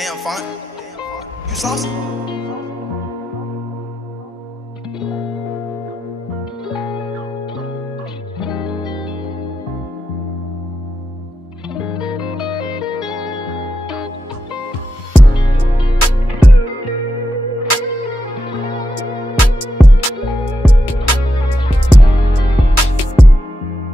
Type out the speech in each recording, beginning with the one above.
Damn fine. You saucy?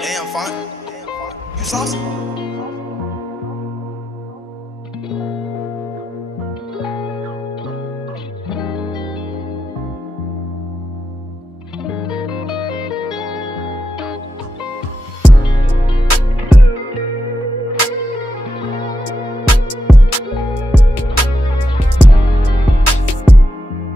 Damn, fine. You saucy?